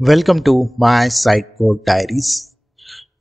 Welcome to my Sitecore Diaries,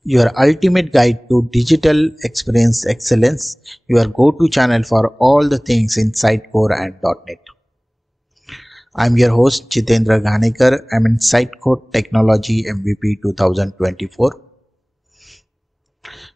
your ultimate guide to digital experience excellence, your go-to channel for all the things in Sitecore and .NET. I'm your host Jitendra Ghanekar. I'm in Sitecore Technology MVP 2024.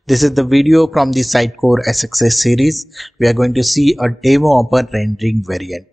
This is the video from the Sitecore SXA series. We are going to see a demo of a rendering variant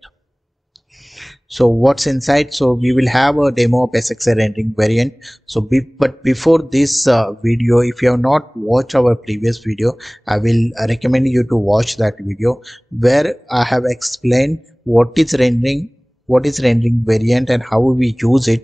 so what's inside? So we will have a demo of SXA rendering variant. So be, but before this uh, video if you have not watched our previous video I will recommend you to watch that video where I have explained what is rendering what is rendering variant and how we use it.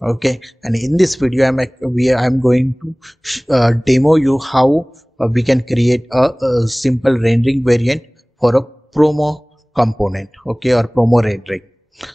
Okay? And in this video I'm we I'm going to uh, demo you how uh, we can create a, a simple rendering variant for a promo component. Okay? Or promo rendering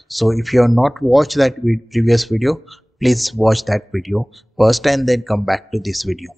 so if you have not watched that previous video please watch that video first and then come back to this video.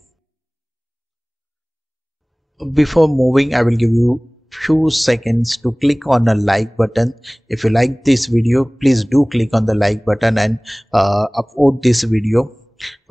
Before moving i will give you few seconds to click on a like button. If you like this video please do click on the like button and uh, upload this video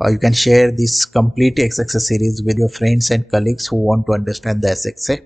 uh, you can share this complete SXA series with your friends and colleagues who want to understand the SXA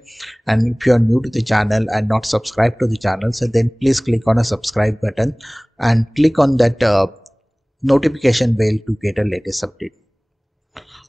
and if you are new to the channel and not subscribed to the channel so then please click on a subscribe button and click on that uh, notification bell to get a latest update.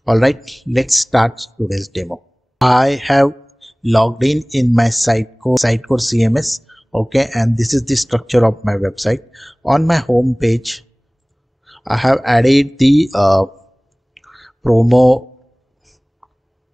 Alright let's start today's demo. I have logged in in my Sitecore, Sitecore CMS okay and this is the structure of my website. On my home page I have added the uh, promo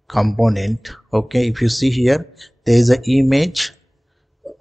component. Okay if you see here there is an image.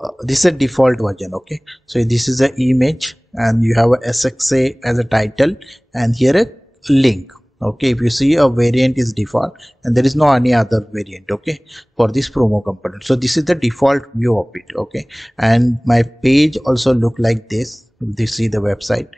Uh, this is a default version okay? So this is an image and you have a SXA as a title and here a link okay? If you see a variant is default and there is no any other variant okay? For this promo component. So this is the default view of it okay? And my page also look like this. If you see the website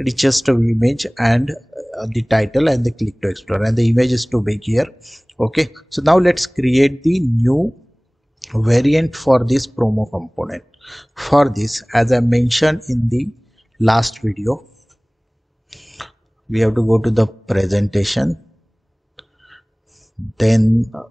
it is just a image and uh, the title and the click to explore and the image is too big here. Okay. So now let's create the new variant for this promo component. For this as i mentioned in the last video we have to go to the presentation. Then uh,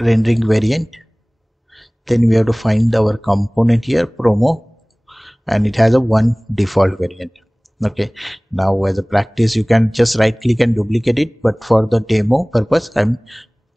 rendering variant. Then we have to find our component here promo and it has a one default variant. Okay. Now as a practice you can just right click and duplicate it but for the demo purpose i'm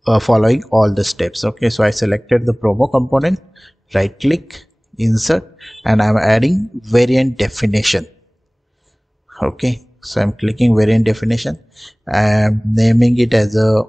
uh, following all the steps. Okay. So i selected the promo component right click insert and i'm adding variant definition. Okay. So i'm clicking variant definition. I'm naming it as a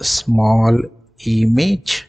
small image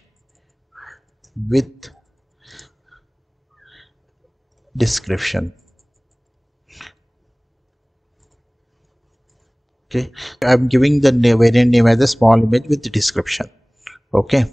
with description. Okay. I'm giving the variant name as a small image with the description. Okay.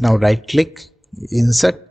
Now right click insert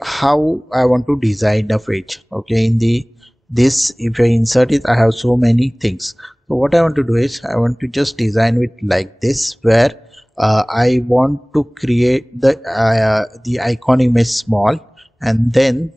how i want to design the page. Okay in the this if i insert it i have so many things. So what i want to do is i want to just design it like this where uh, I want to create the uh, the icon image small and then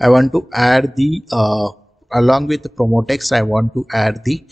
I want to add the uh, along with the promo text I want to add the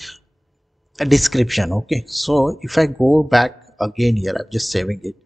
description okay? So if I go back again here I'm just saving it.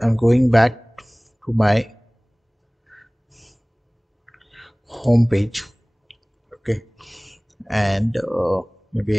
I'm going back to my home page okay? And uh, maybe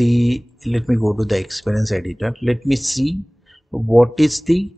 the let me go to the experience editor. Let me see what is the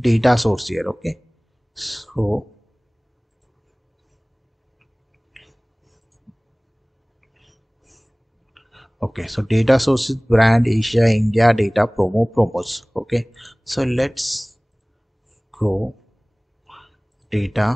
data source here okay? So okay so data source is brand asia india data promo promos okay? So let's go data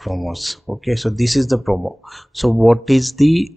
promos. Okay so this is the promo. So what is the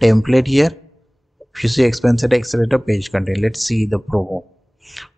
template here? If you see Experience Accelerator page content let's see the promo.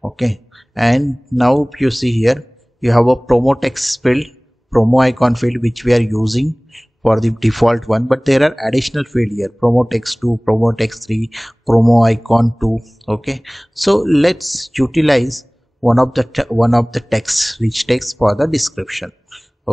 Okay and now if you see here you have a promo text field promo icon field which we are using for the default one but there are additional field here. Promo text 2 promo text 3 promo icon 2 okay so let's utilize one of the one of the text rich text for the description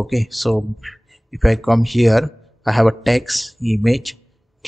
okay so if i come here i have a text image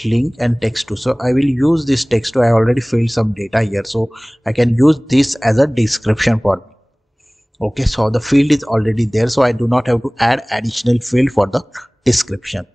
link and text 2 so i will use this text 2 i already filled some data here. So i can use this as a description for me. Okay so the field is already there. So i do not have to add additional field for the description.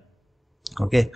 Okay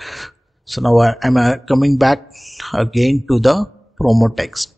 so now I, am uh, coming back again to the promo text.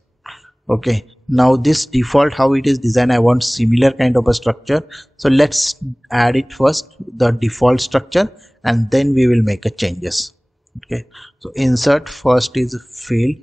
Okay now this default how it is designed i want similar kind of a structure. So let's add it first the default structure and then we will make a changes. Okay. So insert first is field.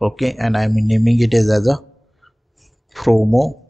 Okay. And i'm naming it as, as a promo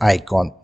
icon.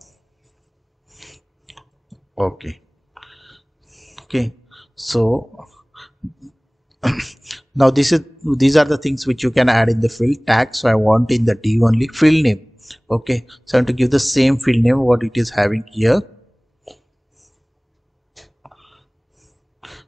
Okay. Okay. So now this is these are the things which you can add in the field tag. So i want in the d only field name. Okay. So i want to give the same field name what it is having here.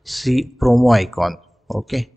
See promo icon. Okay.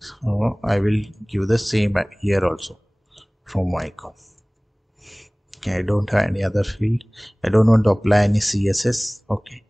So i will give the same here also. Promo icon. Okay. I don't have any other field. I don't want to apply any css okay.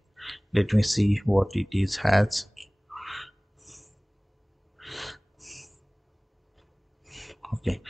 Let me see what it is has okay.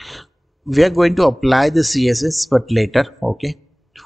We are going to apply the css but later okay.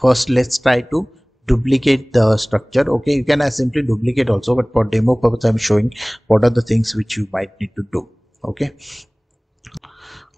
First let's try to duplicate the structure okay. You can simply duplicate also but for demo purpose i'm showing what are the things which you might need to do okay.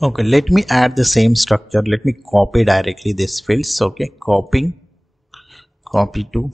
Okay let me add the same structure. Let me copy directly this fields okay. Copying copy to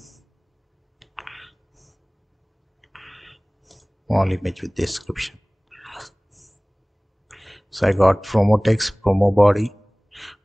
all image with description so I got promo text, promo body,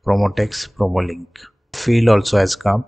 promo text, promo link. Field also has come.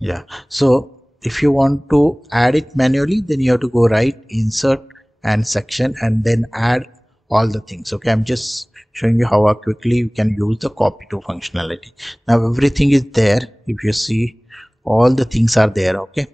Yeah. So if you want to add it manually, then you have to go right, insert and section and then add all the things. Okay. I'm just showing you how quickly you can use the copy to functionality. Now everything is there. If you see all the things are there. Okay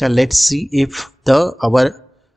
now let's see if the our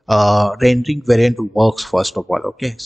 uh, rendering variant works first of all okay?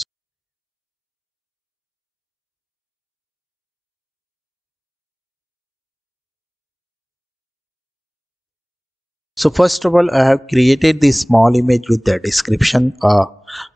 So first of all i have created this small image with the description uh,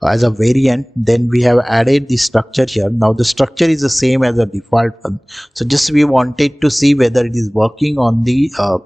as a variant then we have added the structure here. Now the structure is the same as the default one. So just we wanted to see whether it is working on the uh,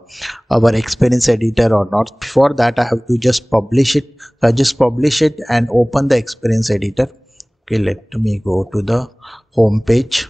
our experience editor or not. Before that i have to just publish it. So i just publish it and open the experience editor. Okay let me go to the home page.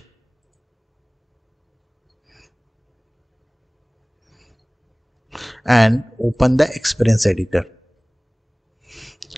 And open the experience editor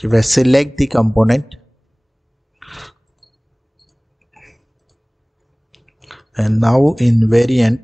if I select the component and now in variant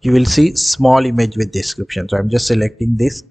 you will see small image with description. So I'm just selecting this.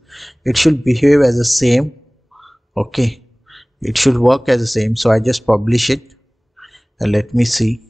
It should behave as the same. Okay. It should work as the same. So I just publish it. And let me see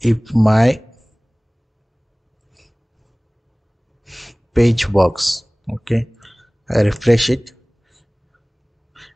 if my page works. Okay I refresh it.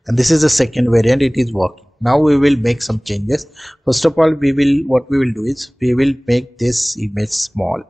And this is the second variant. It is working. Now we will make some changes. First of all we will what we will do is we will make this image small.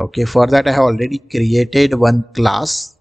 Okay for that I have already created one class.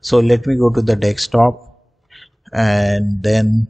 So let me go to the desktop and then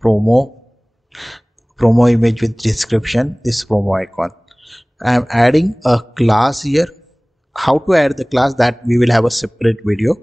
promo promo image with description this promo icon. I am adding a class here how to add the class that we will have a separate video.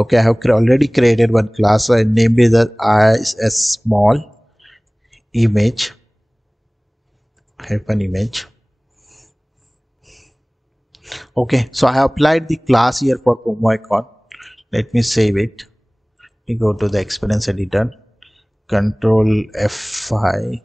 Okay i have already created one class. And named it as a small image hyphen image. Okay so i applied the class here for promo icon. Let me save it. We go to the experience editor. Control f5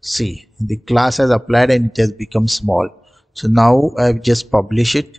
see the class has applied and it has become small. So now i've just published it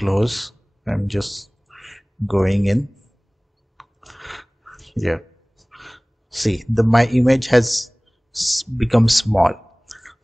close. I'm just going in. Here see the my image has become small.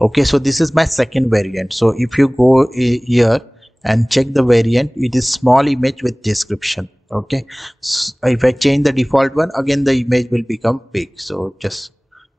Okay so this is my second variant. So if you go here and check the variant it is small image with description. Okay? So if i change the default one again the image will become big. So just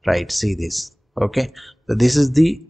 right see this. Okay? So this is the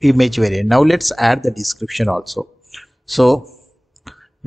image variant. Now let's add the description also. So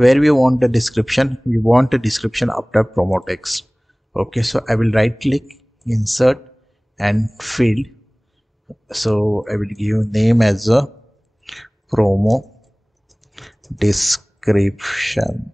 where we want the description we want a description after promo text okay so i will right click insert and field. So i will give name as a promo description.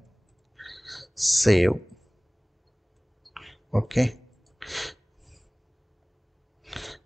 Save. Okay.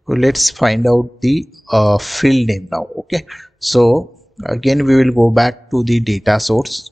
So let's find out the uh, field name now. Okay. So again we will go back to the data source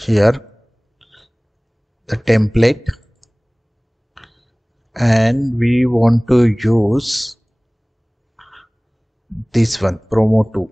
here the template and we want to use this one promo 2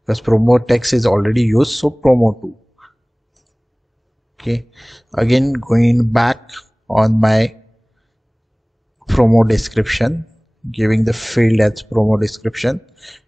because promo text is already used so promo 2 okay. Again going back on my promo description giving the field as promo description.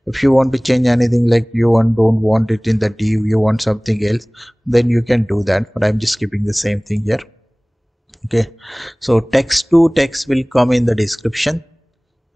If you want to change anything like you want don't want it in the div you want something else then you can do that but i'm just keeping the same thing here. Okay. So text to text will come in the description.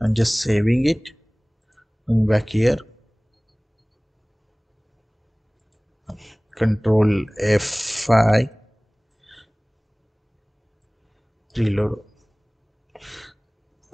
I'm just saving it. And back here. Control F5 reload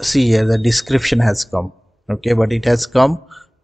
see here the description has come okay but it has come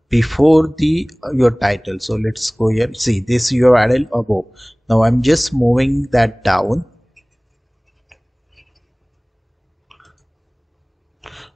before the uh, your title. So let's go here. See this added above. Now i'm just moving that down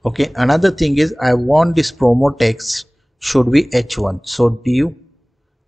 okay. Another thing is i want this promo text should be h1 so div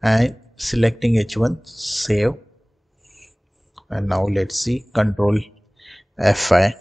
and selecting h1 save. And now let's see control f5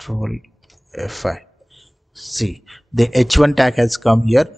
control f5 see the h1 tag has come here.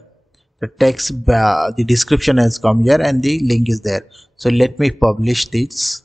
The text the description has come here and the link is there. So let me publish this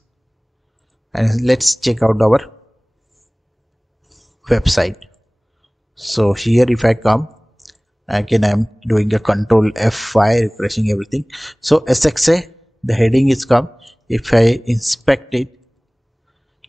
and let's check out our website. So here if i come again i'm doing a control f5 refreshing everything. So sxa the heading is come. If i inspect it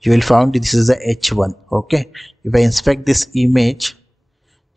you will find this is the h1 okay? If i inspect this image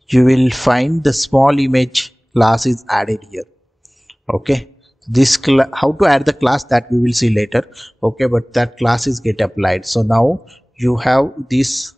you will find the small image class is added here okay? This how to add the class that we will see later okay? But that class is get applied. So now you have this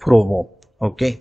promo okay?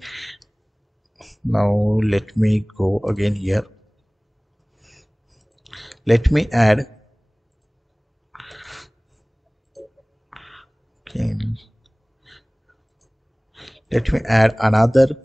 Now let me go again here. Let me add okay let me add another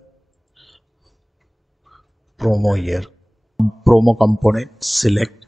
promo here. Promo component select.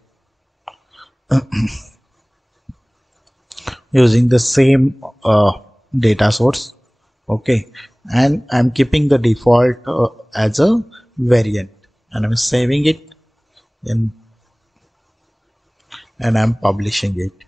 Using the same uh, data source. Okay. And I'm keeping the default uh, as a variant. And I'm saving it in and I'm publishing it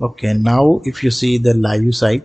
okay now if you see the live site.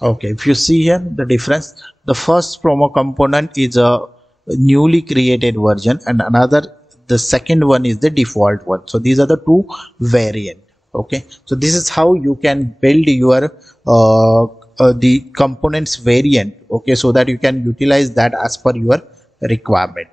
Okay if you see here the difference the first promo component is a newly created version and another the second one is the default one. So these are the two variant. Okay so this is how you can build your uh, uh, the components variant. Okay so that you can utilize that as per your requirement.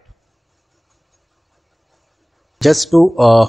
Just to uh,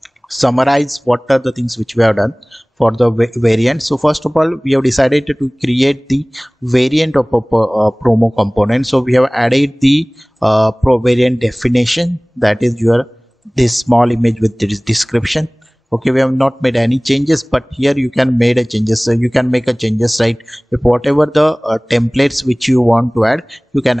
summarize what are the things which we have done for the variant. So first of all we have decided to create the variant of a uh, promo component. So we have added the uh, pro variant definition. That is your this small image with this description. Okay we have not made any changes but here you can make a changes. So you can make a changes right? If whatever the uh, templates which you want to add you can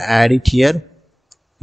add it here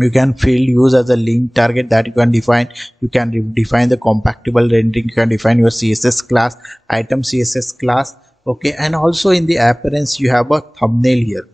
you can field use as a link target that you can define. You can define the compatible rendering. You can define your css class item css class okay? And also in the appearance you have a thumbnail here.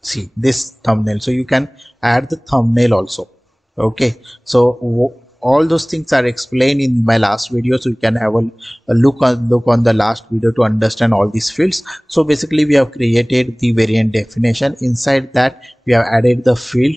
See this thumbnail. So you can add the thumbnail also okay? So all those things are explained in my last video. So you can have a, a, look on look on the last video to understand all these fields. So basically we have created the variant definition. Inside that we have added the field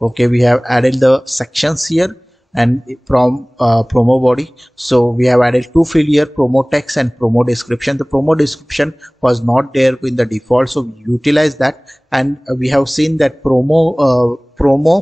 okay we have added the sections here and from uh, promo body. So we have added two field here promo text and promo description. The promo description was not there in the default so we utilize that. And we have seen that promo uh, promo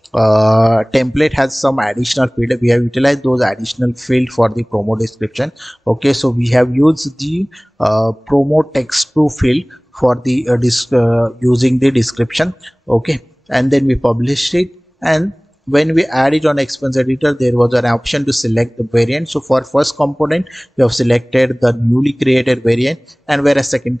uh, template has some additional field we have utilized those additional field for the promo description. Okay so we have used the uh, promo text to field for the uh, uh, using the description. Okay and then we published it. And when we add it on experience editor there was an option to select the variant. So for first component we have selected the newly created variant and whereas second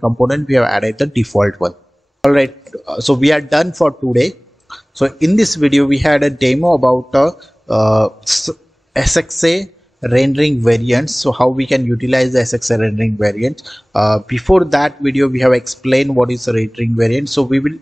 component we have added the default one. All right so we are done for today. So in this video we had a demo about a uh, SXA rendering variants. So how we can utilize the SXA rendering variant. Uh, before that video we have explained what is a rendering variant. So we will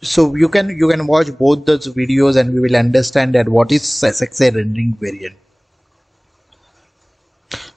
so you can you can watch both those videos and we will understand that what is SXA rendering variant.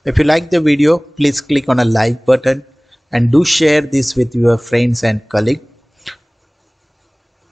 If you like the video please click on a like button and do share this with your friends and colleagues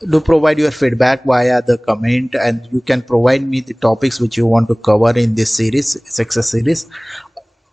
do provide your feedback via the comment and you can provide me the topics which you want to cover in this series SXA series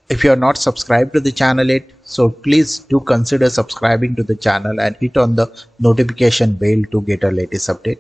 if you are not subscribed to the channel yet so please do consider subscribing to the channel and hit on the notification bell to get a latest update.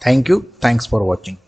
Thank you. Thanks for watching